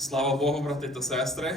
Слава Богу, брати та сестри.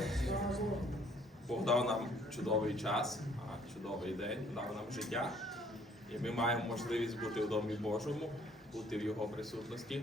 Бог дав нам чудовий час, чудовий день, дав нам життя. І ми маємо можливість бути в Домі Божому, бути в Його присутності,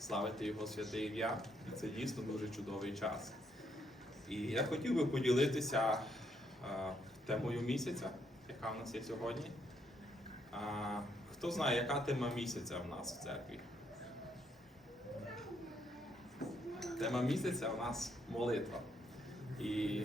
славити Його святе ім'я. І це дійсно дуже чудовий час. І я хотів би поділитися темою місяця, яка в нас є сьогодні. Хто знає, яка тема місяця в нас в церкві? Тема місяця у нас молитва. І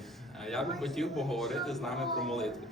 е, я би хотів поговорити з нами про молитву.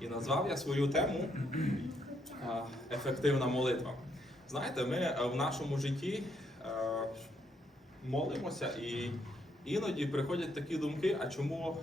І назвав я свою тему е, Ефективна молитва. Знаєте, ми е, в нашому житті молимося, і іноді приходять такі думки, а чому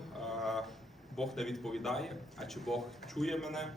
Бог не відповідає, а чи Бог чує мене,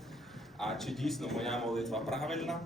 а чи дійсно моя молитва правильна.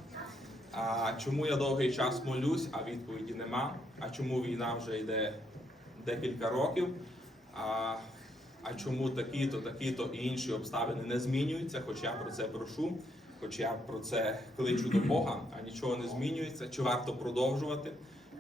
А чому я довгий час молюсь, а відповіді нема? А чому війна вже йде декілька років? А, а чому такі-то, такі-то і інші обставини не змінюються? Хоч я про це прошу, хоч я про це кличу до Бога, а нічого не змінюється. Чи варто продовжувати?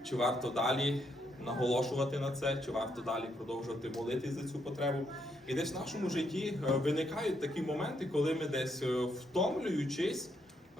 Чи варто далі наголошувати на це? Чи варто далі продовжувати молитись за цю потребу? І десь в нашому житті е, виникають такі моменти, коли ми десь е, втомлюючись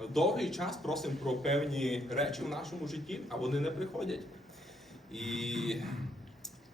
довгий час просимо про певні речі в нашому житті, а вони не приходять. І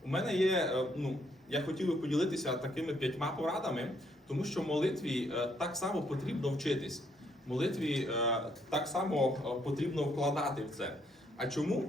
у мене є, е, ну, я хотів би поділитися такими п'ятьма порадами, тому що молитві е, так само потрібно вчитись. Молитві е, так само потрібно вкладати в це. А чому?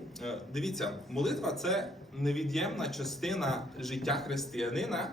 Дивіться, молитва це невід'ємна частина життя християнина,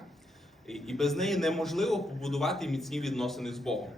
і без неї неможливо побудувати міцні відносини з Богом.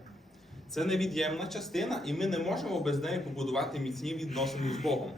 Це невід'ємна частина, і ми не можемо без неї побудувати міцні відносини з Богом.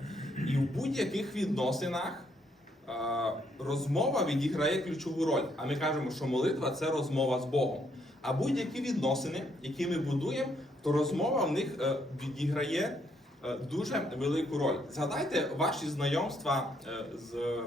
І в будь-яких відносинах розмова відіграє ключову роль. А ми кажемо, що молитва це розмова з Богом. А будь-які відносини, які ми будуємо, то розмова в них е, відіграє е, дуже велику роль. Згадайте ваші знайомства е, з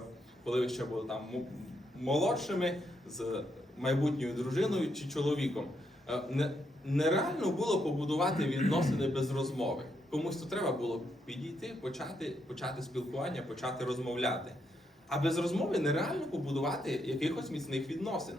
коли ви ще були там молодшими, з майбутньою дружиною чи чоловіком. Не, нереально було побудувати відносини без розмови. Комусь то треба було підійти, почати, почати спілкування, почати розмовляти. А без розмови нереально побудувати якихось міцних відносин.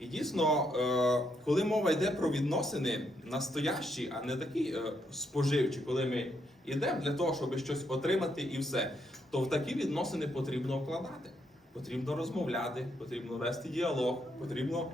І дійсно, е, коли мова йде про відносини настоящі, а не такі е, споживчі, коли ми йдемо для того, щоб щось отримати і все, то в такі відносини потрібно вкладати. Потрібно розмовляти, потрібно вести діалог, потрібно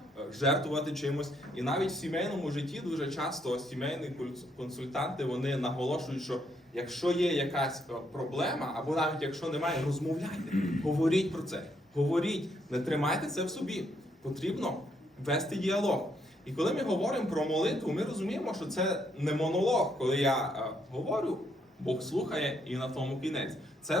жертвувати чимось. І навіть в сімейному житті дуже часто сімейні консультанти вони наголошують, що якщо є якась е, проблема, або навіть якщо немає, розмовляйте, говоріть про це, говоріть, не тримайте це в собі. Потрібно вести діалог. І коли ми говоримо про молитву, ми розуміємо, що це не монолог, коли я е, говорю, Бог слухає і на тому кінець. Це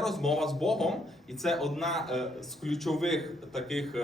розмова з Богом, і це одна е, з ключових таких.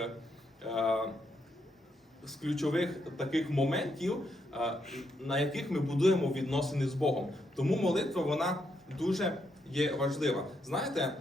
З ключових таких моментів, е, на яких ми будуємо відносини з Богом. Тому молитва вона дуже є важлива. Знаєте,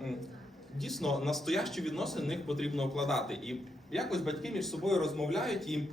дійсно настоящі відносини в них потрібно вкладати. І якось батьки між собою розмовляють і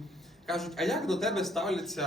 кажуть, а як до тебе ставляться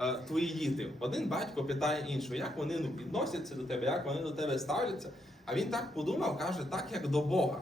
е, твої діти? Один батько питає іншого, як вони відносяться до тебе, як вони до тебе ставляться. А він так подумав, каже, так як до Бога.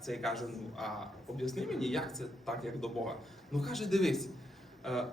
А цей каже: ну а об'ясни мені, як це так, як до Бога. Ну каже, дивись. Е,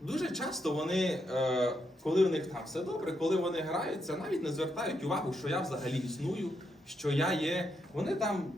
дуже часто вони, е, коли в них там все добре, коли вони граються, навіть не звертають увагу, що я взагалі існую, що я є. Вони там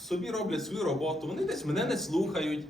собі роблять свою роботу, вони десь мене не слухають.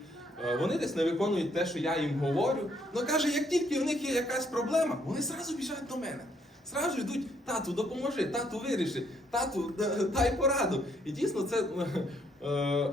е, Вони десь не виконують те, що я їм говорю. Ну каже, як тільки в них є якась проблема, вони зразу біжать до мене. Зразу йдуть, тату, допоможи, тату виріши, тату, дай пораду. І дійсно це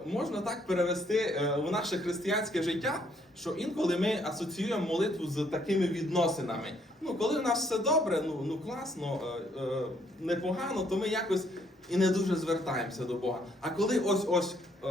можна так перевести е, в наше християнське життя, що інколи ми асоціюємо молитву з такими відносинами. Ну, коли в нас все добре, ну, ну класно, е, е, непогано, то ми якось і не дуже звертаємося до Бога. А коли ось ось. е,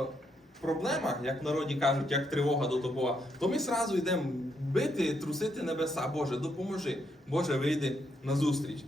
Проблема, як в народі кажуть, як тривога до Бога, то ми зразу йдемо бити, трусити небеса. Боже, допоможи, Боже, вийди на зустріч.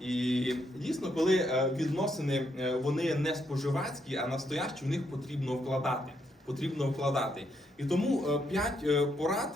І дійсно, коли е, відносини е, вони не споживацькі, а настоящі, в них потрібно вкладати. Потрібно вкладати. І тому е, п'ять порад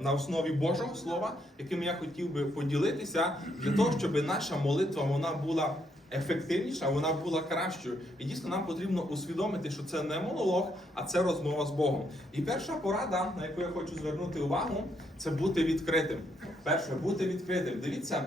на основі Божого Слова, якими я хотів би поділитися, для того, щоб наша молитва вона була ефективніша, вона була кращою. І дійсно нам потрібно усвідомити, що це не монолог, а це розмова з Богом. І перша порада, на яку я хочу звернути увагу, це бути відкритим. Перше, бути відкритим. Дивіться,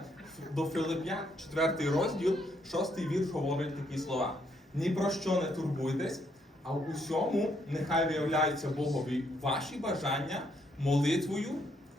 до Филип'ян, 4 розділ, 6 вірш говорить такі слова: ні про що не турбуйтесь, а в усьому нехай виявляються Богові ваші бажання молитвою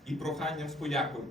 і проханням з подякою.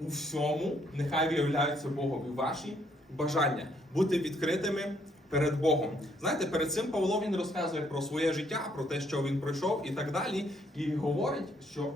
У всьому нехай виявляються Богові ваші бажання бути відкритими перед Богом. Знаєте, перед цим Павло він розказує про своє життя, про те, що він пройшов, і так далі. І говорить, що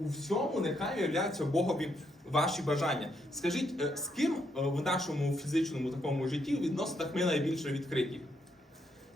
у всьому нехай виявляються Богові ваші бажання. Скажіть, е, з ким е, в нашому фізичному такому житті в відносинах ми найбільше відкриті?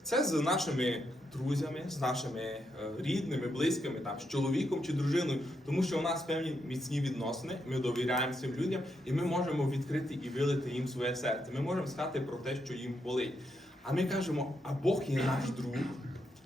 Це з нашими друзями, з нашими е, рідними, близькими, там, з чоловіком чи дружиною, тому що у нас певні міцні відносини, ми довіряємо цим людям, і ми можемо відкрити і вилити їм своє серце. Ми можемо сказати про те, що їм болить. А ми кажемо, а Бог є наш друг,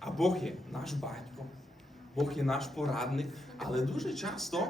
а Бог є наш батько, Бог є наш порадник. Але дуже часто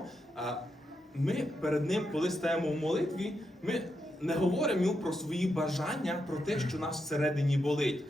ми перед ним, коли стаємо в молитві, ми не говоримо йому про свої бажання, про те, що нас всередині болить.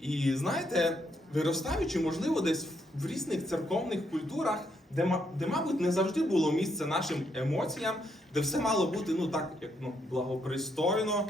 І знаєте, виростаючи, можливо, десь в різних церковних культурах, де, де, мабуть, не завжди було місце нашим емоціям, де все мало бути ну так, як ну, благопристойно,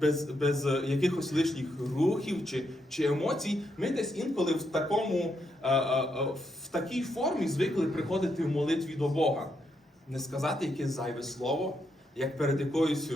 без, без е, якихось лишніх рухів чи, чи емоцій. Ми десь інколи в такому е, е, в такій формі звикли приходити в молитві до Бога. Не сказати якесь зайве слово, як перед якоюсь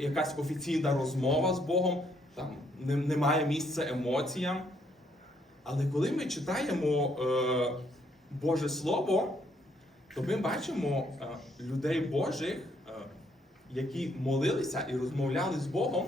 якась офіційна розмова з Богом, там немає місця емоціям. Але коли ми читаємо Боже Слово, то ми бачимо людей Божих, які молилися і розмовляли з Богом,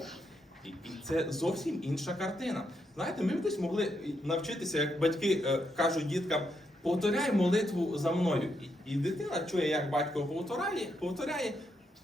і, це зовсім інша картина. Знаєте, ми б десь могли навчитися, як батьки е, кажуть діткам, повторяй молитву за мною. І, дитина чує, як батько повторяє, повторяє,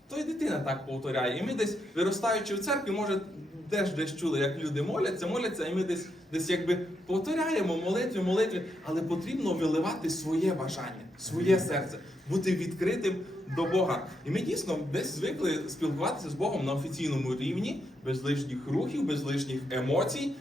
то і дитина так повторяє. І ми десь, виростаючи в церкві, може, теж десь чули, як люди моляться, моляться, і ми десь, десь якби повторяємо молитві, молитві, але потрібно виливати своє бажання, своє серце, бути відкритим до Бога. І ми дійсно десь звикли спілкуватися з Богом на офіційному рівні, без лишніх рухів, без лишніх емоцій,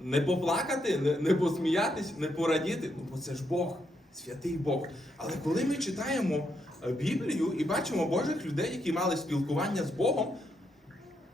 не поплакати, не, не посміятись, не порадіти. Ну, бо це ж Бог, святий Бог. Але коли ми читаємо е, Біблію і бачимо Божих людей, які мали спілкування з Богом,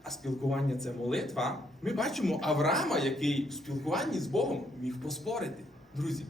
а спілкування це молитва, ми бачимо Авраама, який в спілкуванні з Богом міг поспорити. Друзі,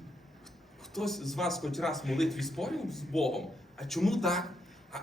хтось з вас хоч раз в молитві спорив з Богом? А чому так? А,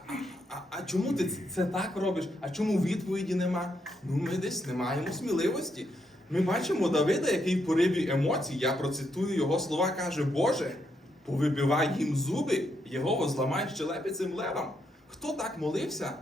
а, а, чому ти це- так робиш? А чому відповіді нема? Ну, ми десь не маємо сміливості. Ми бачимо Давида, який в пориві емоцій, я процитую його слова, каже: Боже, повибивай їм зуби, його зламай щелепи цим левам. Хто так молився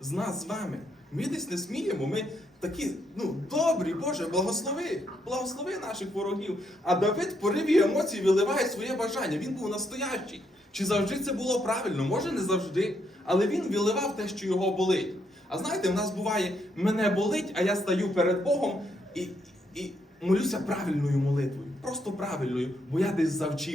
з нас з вами? Ми десь не сміємо, ми такі, ну, добрі, Боже, благослови, благослови наших ворогів. А Давид в пориві емоцій виливає своє бажання. Він був настоящий. Чи завжди це було правильно? Може, не завжди. Але він виливав те, що його болить. А знаєте, в нас буває, мене болить, а я стаю перед Богом і, і молюся правильною молитвою. Просто правильною, бо я десь завчив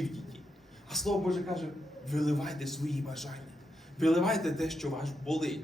її. А слово Боже каже: виливайте свої бажання, виливайте те, що вас болить.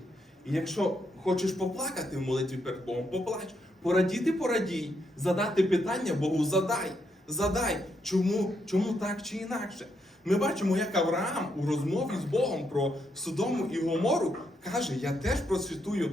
І якщо хочеш поплакати в молитві перед Богом, поплач, порадіти, порадій, задати питання Богу, задай, задай, чому, чому так чи інакше. Ми бачимо, як Авраам у розмові з Богом про Содому і Гомору каже: Я теж процвітую.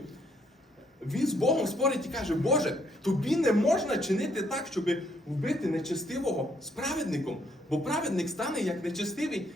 Він з Богом спорить і каже, Боже, тобі не можна чинити так, щоб вбити нечестивого з праведником, бо праведник стане як нечестивий.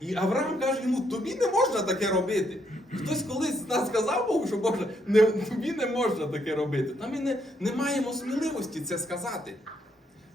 І Авраам каже йому, тобі не можна таке робити. Хтось колись сказав Богу, що Боже, не, тобі не можна таке робити. Та ми не, не маємо сміливості це сказати.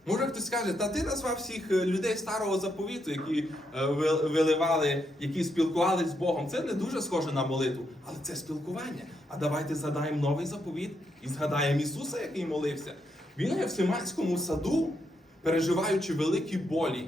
Може хтось скаже, та ти назвав всіх е, людей старого заповіту, які е, виливали, які спілкувалися з Богом. Це не дуже схоже на молитву, але це спілкування. А давайте згадаємо новий заповіт і згадаємо Ісуса, який молився. Він є в Симанському саду, переживаючи великі болі,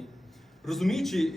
розуміючи,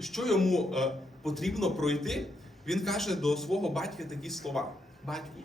що йому е, потрібно пройти, він каже до свого батька такі слова: Батьку,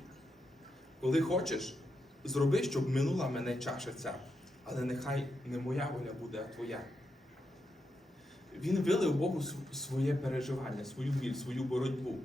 коли хочеш, зроби, щоб минула мене чаша ця, але нехай не моя воля буде, а твоя. Він вилив Богу своє переживання, свою біль, свою боротьбу.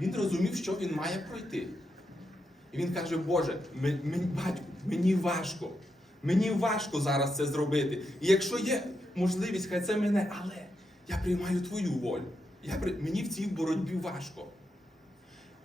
Він розумів, що він має пройти. І він каже, Боже, мені, батьку, мені важко. Мені важко зараз це зробити. І якщо є можливість, хай це мене, але я приймаю твою волю. Я, при- мені в цій боротьбі важко.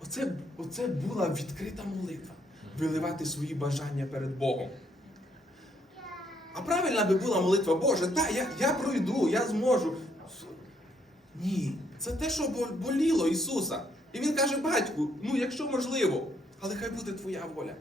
Оце, оце була відкрита молитва. Виливати свої бажання перед Богом. А правильна би була молитва, Боже, так, я, я пройду, я зможу. Ні, це те, що боліло Ісуса. І Він каже, батьку, ну якщо можливо, але хай буде твоя воля.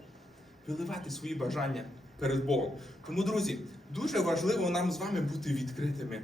Виливати свої бажання перед Богом. Тому, друзі, дуже важливо нам з вами бути відкритими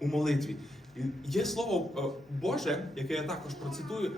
у молитві. Є слово е, Боже, яке я також процитую,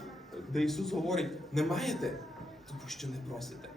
де Ісус говорить: не маєте, тому що не просите.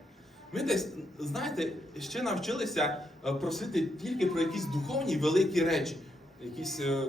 Ми десь, знаєте, ще навчилися е, просити тільки про якісь духовні великі речі, якісь е,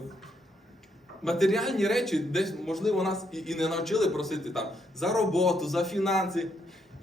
матеріальні речі, десь, можливо, нас і, не навчили просити там за роботу, за фінанси.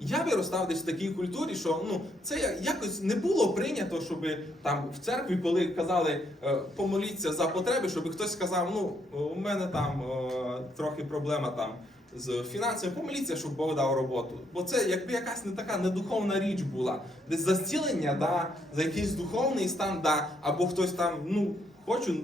Я виростав десь в такій культурі, що ну це якось не було прийнято, щоб там в церкві, коли казали е, помоліться за потреби, щоб хтось сказав, ну у мене там е, трохи проблема там з фінансами, помоліться, щоб Бог дав роботу. Бо це якби якась не така недуховна річ була. Десь за зцілення, да, за якийсь духовний стан, да, або хтось там, ну, хочу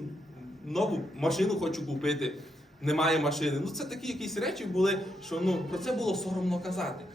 нову машину хочу купити, немає машини. Ну це такі якісь речі були, що ну про це було соромно казати.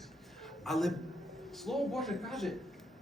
Але Слово Боже каже,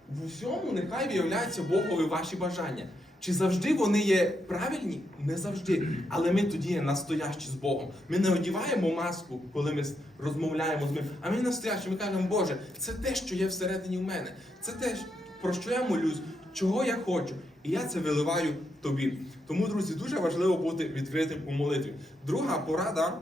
в усьому нехай виявляються Богові ваші бажання. Чи завжди вони є правильні? Не завжди. Але ми тоді є настоящі з Богом. Ми не одіваємо маску, коли ми розмовляємо з ним, а ми настоящі. Ми кажемо, Боже, це те, що є всередині в мене. Це те, про що я молюсь, чого я хочу. І я це виливаю тобі. Тому, друзі, дуже важливо бути відкритим у молитві. Друга порада,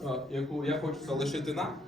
е, яку я хочу залишити нам,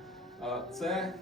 е, це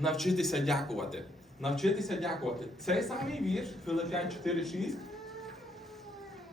навчитися дякувати. Навчитися дякувати. Цей самий вірш, Филип'ян 4.6.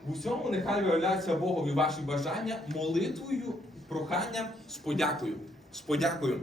В усьому нехай виявляються Богові ваші бажання молитвою, проханням з подякою. З подякою.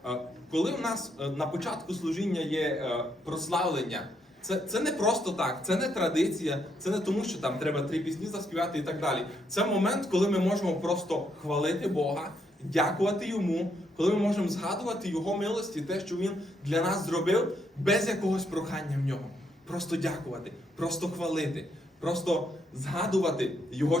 Е, Коли в нас е, на початку служіння є е, прославлення, це, це не просто так, це не традиція, це не тому, що там треба три пісні заспівати і так далі. Це момент, коли ми можемо просто хвалити Бога, дякувати йому, коли ми можемо згадувати Його милості, те, що Він для нас зробив, без якогось прохання в нього. Просто дякувати, просто хвалити, просто згадувати Його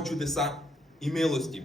чудеса і милості.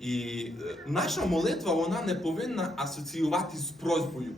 І е, наша молитва вона не повинна асоціюватись з просьбою.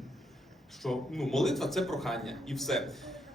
Що ну, молитва це прохання і все.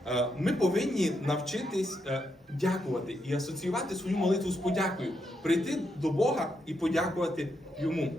Е, Ми повинні навчитись е, дякувати і асоціювати свою молитву з подякою, прийти до Бога і подякувати йому.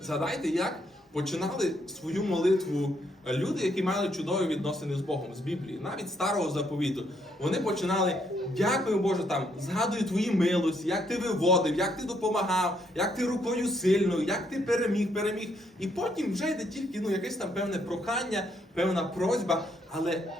Згадайте, як починали свою молитву е, люди, які мали чудові відносини з Богом з Біблії, навіть старого заповіту. Вони починали дякую Боже, там згадую твої милості, як ти виводив, як ти допомагав, як ти рукою сильною, як ти переміг, переміг. І потім вже йде тільки ну, якесь там певне прохання, певна просьба, але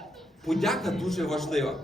подяка дуже важлива.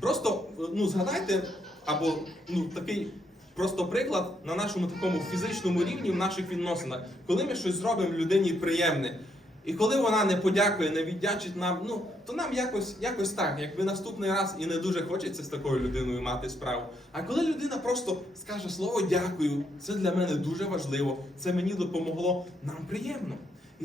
Просто е, ну, згадайте, або ну, такий просто приклад на нашому такому фізичному рівні в наших відносинах, коли ми щось зробимо людині приємне. І коли вона не подякує, не віддячить нам, ну то нам якось, якось так, якби наступний раз і не дуже хочеться з такою людиною мати справу. А коли людина просто скаже слово дякую, це для мене дуже важливо, це мені допомогло, нам приємно. І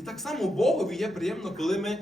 так само Богові є приємно, коли ми е,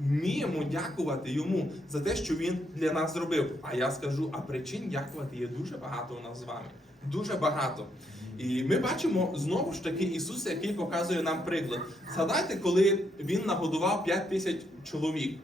вміємо дякувати йому за те, що він для нас зробив. А я скажу, а причин дякувати є дуже багато у нас з вами. Дуже багато. І ми бачимо знову ж таки Ісуса, який показує нам приклад. Згадайте, коли він нагодував 5 тисяч чоловік.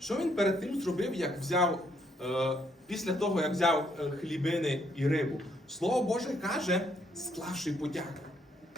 Що він перед тим зробив, як взяв е, після того, як взяв е, хлібини і рибу? Слово Боже каже, склавши подяку.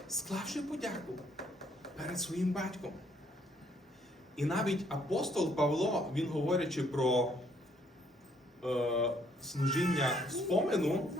Склавши подяку перед своїм батьком. І навіть апостол Павло, він говорячи про е, служіння спомину,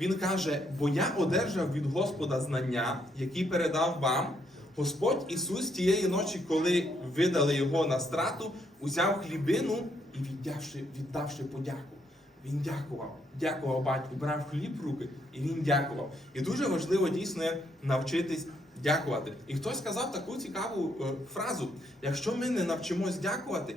він каже: бо я одержав від Господа знання, які передав вам. Господь Ісус тієї ночі, коли видали його на страту, узяв хлібину і віддавши, віддавши подяку. Він дякував, дякував батьку, брав хліб в руки і він дякував. І дуже важливо дійсно навчитись дякувати. І хтось сказав таку цікаву е, фразу: якщо ми не навчимось дякувати,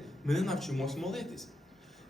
ми не навчимось молитись.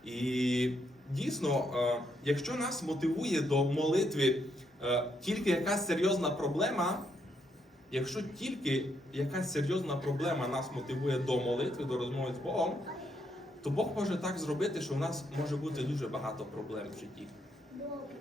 І дійсно, е, якщо нас мотивує до молитви е, тільки якась серйозна проблема, якщо тільки якась серйозна проблема нас мотивує до молитви, до розмови з Богом, то Бог може так зробити, що в нас може бути дуже багато проблем в житті.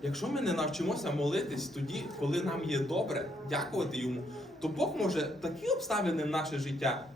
Якщо ми не навчимося молитись тоді, коли нам є добре, дякувати йому, то Бог може такі обставини в наше життя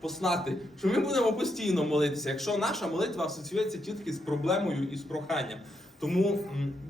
послати, що ми будемо постійно молитися, якщо наша молитва асоціюється тільки з проблемою і з проханням. Тому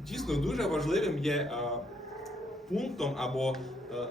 дійсно дуже важливим є е, пунктом або е,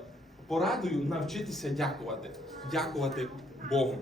порадою навчитися дякувати, дякувати Богу.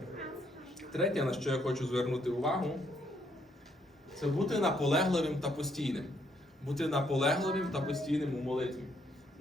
Третє, на що я хочу звернути увагу, це бути наполегливим та постійним. Бути наполегливим та постійним у молитві.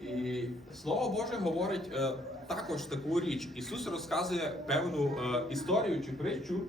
І Слово Боже говорить е, також таку річ. Ісус розказує певну е, історію чи притчу,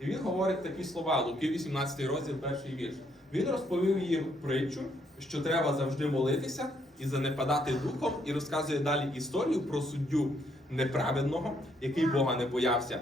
і Він говорить такі слова, Луки 18 розділ, перший вірш. Він розповів їм притчу, що треба завжди молитися і занепадати духом, і розказує далі історію про суддю неправедного, який Бога не боявся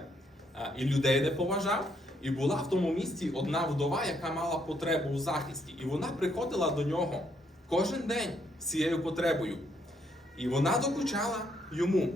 е, і людей не поважав. І була в тому місці одна вдова, яка мала потребу у захисті, і вона приходила до нього кожен день з цією потребою. І вона докучала йому.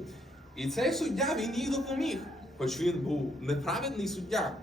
І цей суддя він їй допоміг, хоч він був неправедний суддя.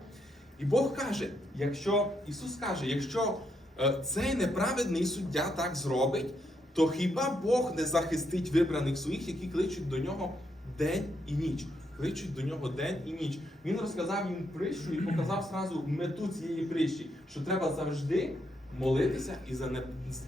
І Бог каже, якщо Ісус каже, якщо е, цей неправедний суддя так зробить, то хіба Бог не захистить вибраних своїх, які кличуть до нього день і ніч? Кличуть до нього день і ніч. Він розказав їм притчу і показав зразу мету цієї притчі, що треба завжди молитися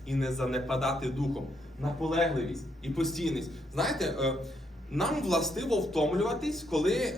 і не занепадати духом, наполегливість і постійність. Знаєте, е, нам властиво втомлюватись, коли е,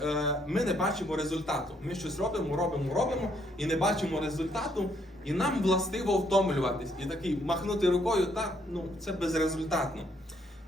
ми не бачимо результату. Ми щось робимо, робимо, робимо і не бачимо результату. І нам властиво втомлюватись. І такий махнути рукою, та ну це безрезультатно.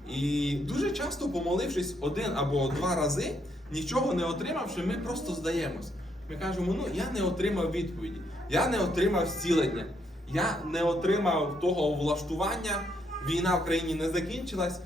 І дуже часто, помолившись один або два рази, нічого не отримавши, ми просто здаємось. Ми кажемо, ну я не отримав відповіді, я не отримав зцілення, я не отримав того влаштування, війна в країні не закінчилась.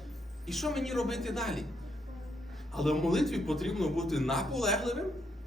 І що мені робити далі? Але в молитві потрібно бути наполегливим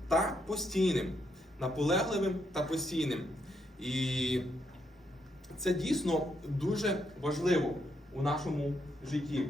та постійним. Наполегливим та постійним. І це дійсно дуже важливо у нашому житті.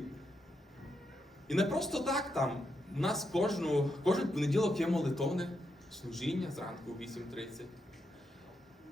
І не просто так там. У нас кожну, кожен понеділок є молитовне служіння зранку в 8.30.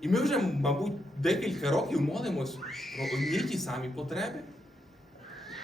І ми вже, мабуть, декілька років молимось про одні ті самі потреби.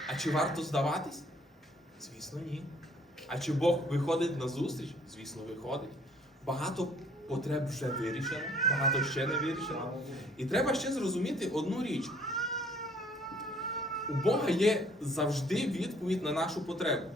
А чи варто здаватись? Звісно, ні. А чи Бог виходить на зустріч? Звісно, виходить. Багато потреб вже вирішено, багато ще не вирішено. І треба ще зрозуміти одну річ. У Бога є завжди відповідь на нашу потребу.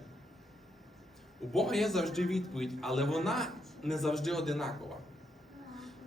У Бога є завжди відповідь, але вона не завжди одинакова.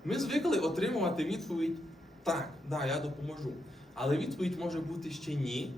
Ми звикли отримувати відповідь так, да, я допоможу. Але відповідь може бути ще ні.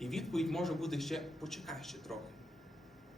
І відповідь може бути ще почекай ще трохи.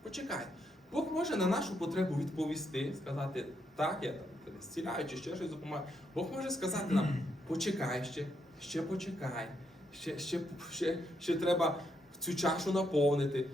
Почекай. Бог може на нашу потребу відповісти, сказати, так, я там зціляю, чи ще щось допомагаю. Бог може сказати нам, почекай ще, ще почекай, ще, ще, ще, ще треба цю чашу наповнити.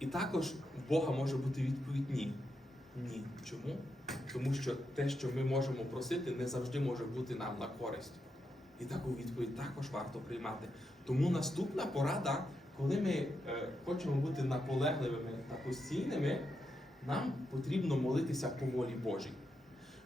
І також в Бога може бути відповідь ні. Ні. Чому? Тому що те, що ми можемо просити, не завжди може бути нам на користь. І таку відповідь також варто приймати. Тому наступна порада, коли ми е, хочемо бути наполегливими та постійними, нам потрібно молитися по волі Божій.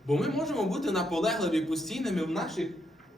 Бо ми можемо бути наполегливі і постійними в наших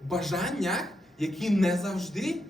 бажаннях, які не завжди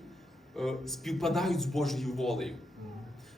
е, співпадають з Божою волею.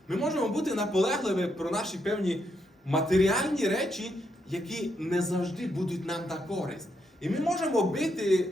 Ми можемо бути наполегливі про наші певні матеріальні речі, які не завжди будуть нам на користь. І ми можемо бити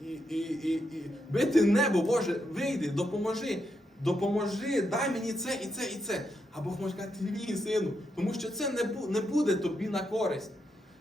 і, і, і, і бити небо, Боже, вийди, допоможи, допоможи, дай мені це і це і це. А Бог може сказати, ні, сину, тому що це не, бу- не буде тобі на користь.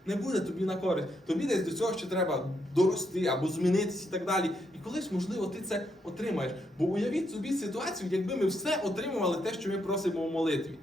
Не буде тобі на користь. Тобі десь до цього ще треба дорости або змінитися і так далі. І колись, можливо, ти це отримаєш. Бо уявіть собі ситуацію, якби ми все отримували те, що ми просимо в молитві.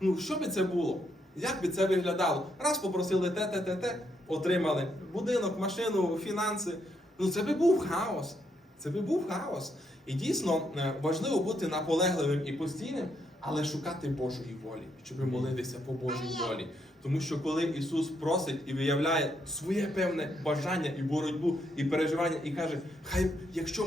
Ну, що би це було? Як би це виглядало? Раз попросили те, те, те, те, отримали. Будинок, машину, фінанси. Ну, це би був хаос. Це би був хаос. І дійсно е, важливо бути наполегливим і постійним, але шукати Божої волі, щоб молитися по Божій волі. Тому що коли Ісус просить і виявляє своє певне бажання і боротьбу, і переживання, і каже, хай, якщо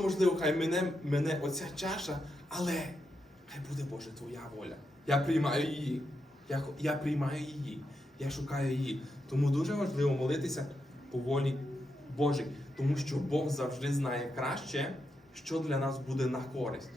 можливо, хай мене, мене оця чаша, але хай буде Боже Твоя воля. Я приймаю її. Я, я приймаю її, я шукаю її. Тому дуже важливо молитися по волі Божій, тому що Бог завжди знає краще, що для нас буде на користь.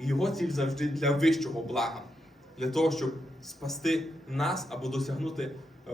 І його ціль завжди для вищого блага, для того, щоб спасти нас або досягнути е,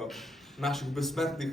наших безсмертних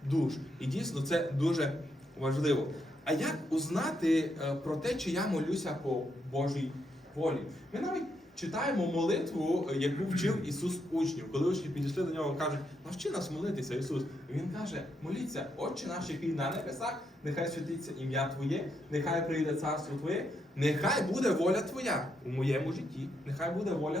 душ. І дійсно це дуже важливо. А як узнати е, про те, чи я молюся по Божій волі? Ми навіть читаємо молитву, е, яку вчив Ісус учнів. Коли учні підійшли до нього, кажуть, навчи нас молитися, Ісус. Він каже: моліться, Отче наш, який на небесах, нехай святиться ім'я Твоє, нехай прийде царство Твоє, нехай буде воля Твоя у моєму житті, нехай буде воля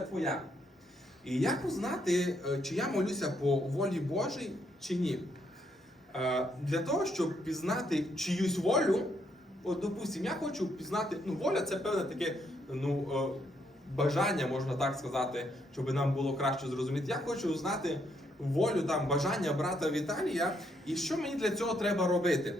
Твоя. І як узнати, е, чи я молюся по волі Божій, чи ні? Е, Для того, щоб пізнати чиюсь волю, от, допустимо, я хочу пізнати, ну, воля це певне таке ну, бажання, можна так сказати, щоб нам було краще зрозуміти. Я хочу знати волю, там, бажання брата Віталія, і що мені для цього треба робити.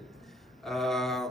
Е,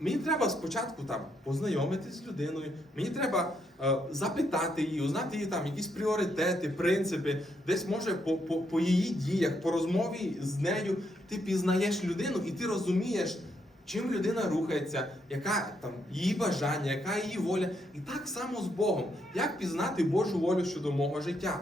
Мені треба спочатку там познайомитись з людиною, мені треба е, запитати її, узнати її там якісь пріоритети, принципи, десь може по, по, по її діях, по розмові з нею ти пізнаєш людину і ти розумієш, чим людина рухається, яка там її бажання, яка її воля. І так само з Богом. Як пізнати Божу волю щодо мого життя?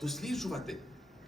Досліджувати,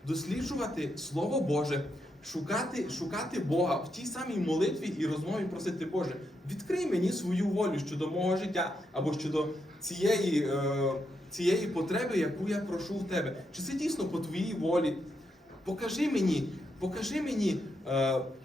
досліджувати Слово Боже, шукати, шукати Бога в тій самій молитві і розмові просити Боже, відкрий мені свою волю щодо мого життя або щодо цієї, е, цієї потреби, яку я прошу в тебе. Чи це дійсно по твоїй волі? Покажи мені, покажи мені,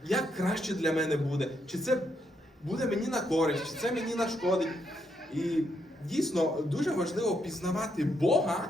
як краще для мене буде, чи це буде мені на користь, чи це мені нашкодить. І дійсно дуже важливо пізнавати Бога,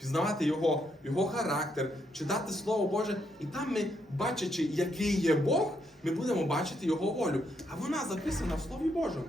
пізнавати Його, Його характер, читати Слово Боже, і там ми, бачачи, який є Бог, ми будемо бачити Його волю. А вона записана в Слові Божому.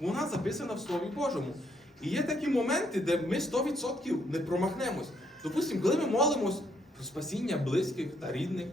Вона записана в Слові Божому. І є такі моменти, де ми 100% не промахнемось. Допустимо, коли ми молимось про спасіння близьких та рідних,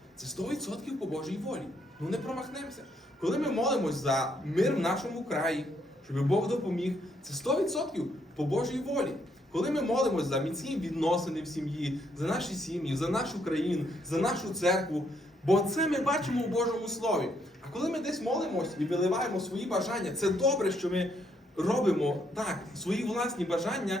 це 100% по Божій волі. Ну не промахнемося. Коли ми молимось за мир в нашому краї, щоб Бог допоміг, це 100% по Божій волі. Коли ми молимось за міцні відносини в сім'ї, за наші сім'ї, за нашу країну, за нашу церкву, бо це ми бачимо у Божому Слові. А коли ми десь молимось і виливаємо свої бажання, це добре, що ми робимо так, свої власні бажання,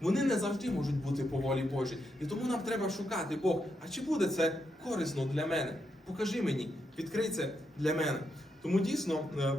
вони не завжди можуть бути по волі Божій. І тому нам треба шукати Бог. А чи буде це корисно для мене? Покажи мені, відкрий це для мене. Тому дійсно е,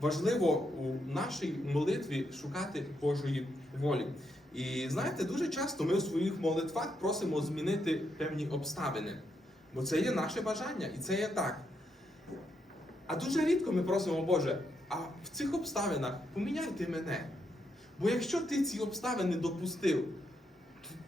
важливо у нашій молитві шукати Божої волі. І знаєте, дуже часто ми у своїх молитвах просимо змінити певні обставини. Бо це є наше бажання, і це є так. А дуже рідко ми просимо, Боже, а в цих обставинах поміняйте мене. Бо якщо ти ці обставини допустив,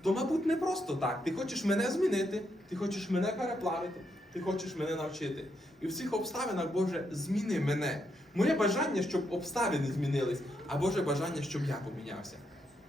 то, мабуть, не просто так. Ти хочеш мене змінити, ти хочеш мене переплавити, ти хочеш мене навчити. І в цих обставинах, Боже, зміни мене. Моє бажання, щоб обставини змінились, а Боже бажання, щоб я помінявся,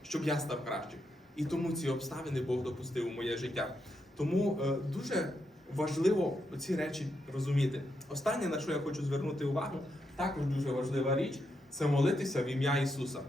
щоб я став кращим. І тому ці обставини Бог допустив у моє життя. Тому е, дуже важливо ці речі розуміти. Останнє, на що я хочу звернути увагу, також дуже важлива річ це молитися в ім'я Ісуса.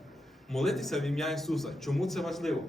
Молитися в ім'я Ісуса. Чому це важливо?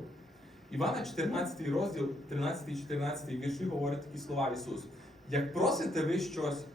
Івана 14 розділ, 13-14 вірші говорять такі слова Ісус. Як просите ви щось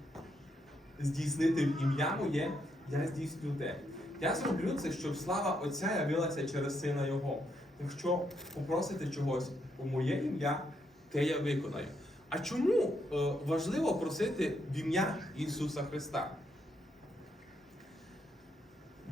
здійснити в ім'я моє, я здійсню те. Я зроблю це, щоб слава Отця явилася через Сина Його. Якщо попросите чогось у моє ім'я, те я виконаю. А чому е, важливо просити в ім'я Ісуса Христа?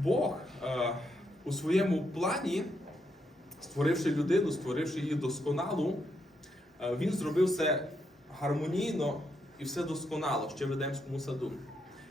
Бог е, у своєму плані, створивши людину, створивши її досконалу, е, він зробив все гармонійно і все досконало ще в Едемському саду.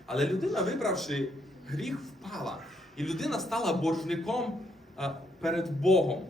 Але людина, вибравши гріх, впала. І людина стала боржником е, перед Богом.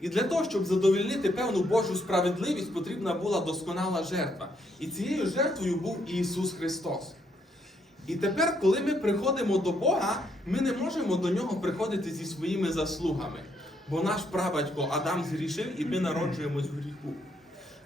І для того, щоб задовольнити певну Божу справедливість, потрібна була досконала жертва. І цією жертвою був Ісус Христос. І тепер, коли ми приходимо до Бога, ми не можемо до нього приходити зі своїми заслугами. Бо наш прабатько Адам згрішив і ми народжуємось в гріху.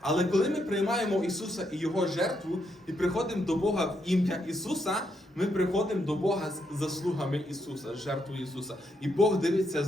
Але коли ми приймаємо Ісуса і Його жертву і приходимо до Бога в ім'я Ісуса, ми приходимо до Бога з заслугами Ісуса, з жертвою Ісуса. І Бог дивиться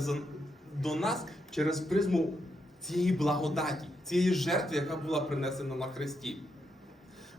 до нас через призму цієї благодаті, цієї жертви, яка була принесена на хресті.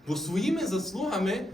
Бо своїми заслугами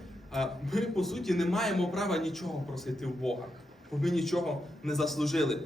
ми, по суті, не маємо права нічого просити в Бога, бо ми нічого не заслужили.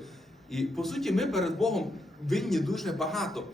І по суті, ми перед Богом винні дуже багато.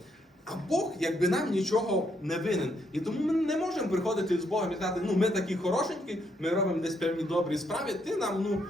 А Бог якби нам нічого не винен. І тому ми не можемо приходити з Богом і сказати, ну ми такі хорошенькі, ми робимо десь певні добрі справи, ти нам ну,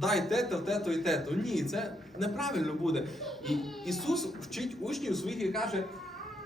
дай те-то, те-то і те-то. Ні, це неправильно буде. І Ісус вчить учнів своїх і каже: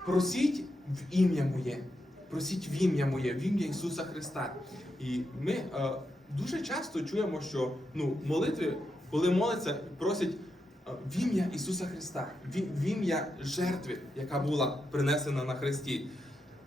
просіть в ім'я моє. Просіть в ім'я моє, в ім'я Ісуса Христа. І ми е, дуже часто чуємо, що ну, молитви, коли моляться, просять е, в ім'я Ісуса Христа, в ім'я жертви, яка була принесена на Христі.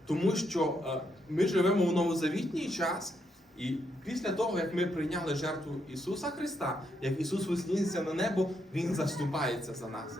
Тому що е, ми живемо в новозавітній час, і після того, як ми прийняли жертву Ісуса Христа, як Ісус вознісся на небо, Він заступається за нас.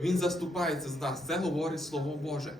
Він заступається за нас. Це говорить Слово Боже.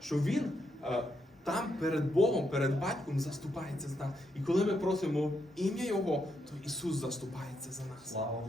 Що Він е, там перед Богом, перед батьком заступається за нас. І коли ми просимо в ім'я Його, то Ісус заступається за нас. Слава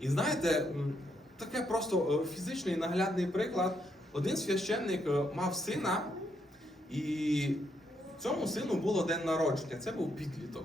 І знаєте, таке просто е, фізичний наглядний приклад. Один священник е, мав сина, і цьому сину було день народження. Це був підліток.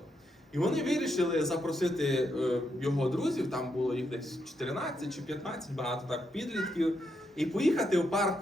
І вони вирішили запросити е, його друзів, там було їх десь 14 чи 15, багато так підлітків, і поїхати в парк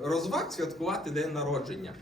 розваг святкувати день народження.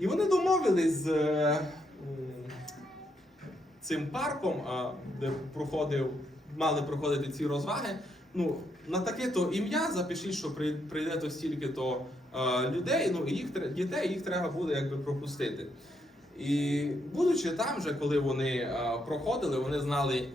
І вони домовились з цим парком, де проходив, мали проходити ці розваги. Ну, на таке-то ім'я запишіть, що прийде то стільки-то людей, ну і їх дітей їх треба буде якби пропустити. І будучи там, же, коли вони проходили, вони знали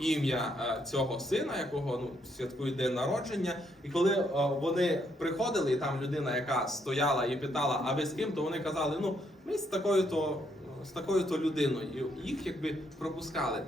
ім'я е, цього сина, якого ну, святкують день народження. І коли е, вони приходили, і там людина, яка стояла і питала, а ви з ким, то вони казали, ну ми з такою-то з такою-то людиною. І їх якби пропускали.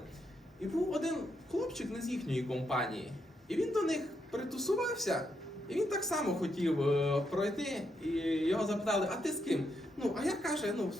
І був один хлопчик не з їхньої компанії, і він до них притусувався. І він так само хотів е, пройти, і його запитали, а ти з ким? Ну, а я каже, ну,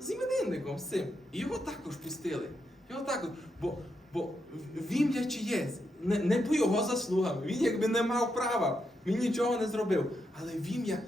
з іменинником з цим. І його також пустили. Його також, бо, бо в ім'я чиєсь, не, не по його заслугам. Він якби не мав права, він нічого не зробив. Але в ім'я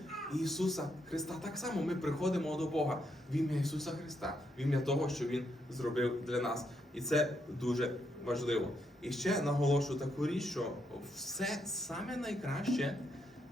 Ісуса Христа так само ми приходимо до Бога в ім'я Ісуса Христа, в ім'я того, що Він зробив для нас. І це дуже важливо. І ще наголошу таку річ, що все саме найкраще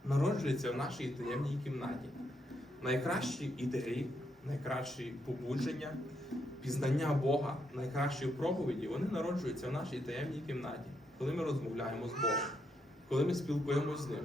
народжується в нашій таємній кімнаті. Найкращі ідеї, найкращі побудження, пізнання Бога, найкращі проповіді, вони народжуються в нашій таємній кімнаті, коли ми розмовляємо з Богом, коли ми спілкуємося з Ним,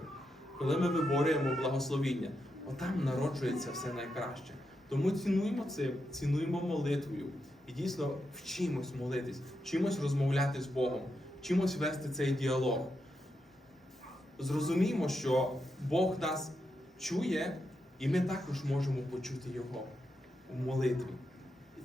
коли ми виборюємо благословіння. Отам народжується все найкраще. Тому цінуємо це, цінуємо молитвою і дійсно вчимось молитись, вчимось розмовляти з Богом, вчимось вести цей діалог. Зрозуміємо, що Бог нас чує, і ми також можемо почути Його в молитві.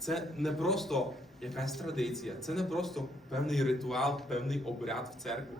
Це не просто якась традиція, це не просто певний ритуал, певний обряд в церкві.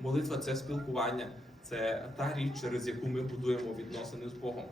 Молитва це спілкування, це та річ, через яку ми будуємо відносини з Богом.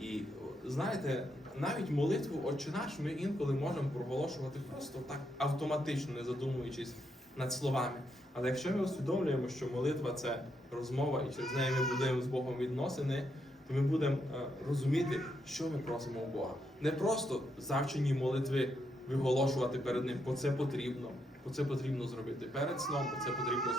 І знаєте, навіть молитву Отче наш ми інколи можемо проголошувати просто так автоматично, не задумуючись над словами. Але якщо ми усвідомлюємо, що молитва це розмова, і через неї ми будуємо з Богом відносини, то ми будемо е, розуміти, що ми просимо у Бога. Не просто завчені молитви виголошувати перед ним, бо це потрібно. Бо це потрібно зробити перед сном, бо це потрібно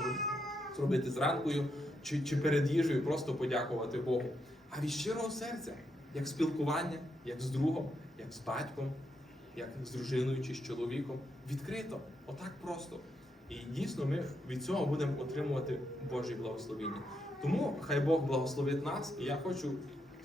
зробити, зранкою чи, чи перед їжею, просто подякувати Богу. А від щирого серця, як спілкування, як з другом, як з батьком, як з дружиною чи з чоловіком, відкрито, отак просто. І дійсно ми від цього будемо отримувати Божі благословіння. Тому хай Бог благословить нас, і я хочу,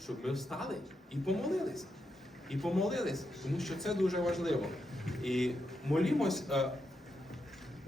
щоб ми встали і помолились. І помолились, тому що це дуже важливо. І молімось е,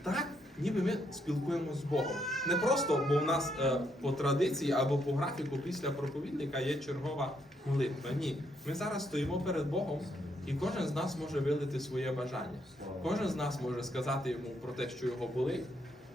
так, ніби ми спілкуємося з Богом. Не просто, бо в нас е, по традиції або по графіку після проповідника є чергова молитва. Ні, ми зараз стоїмо перед Богом, і кожен з нас може вилити своє бажання. Кожен з нас може сказати йому про те, що його болить.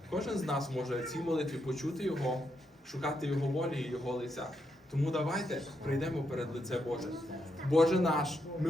Кожен з нас може цій молитві почути його, шукати його волі і його лиця. Тому давайте прийдемо перед лице Боже. Боже наш, ми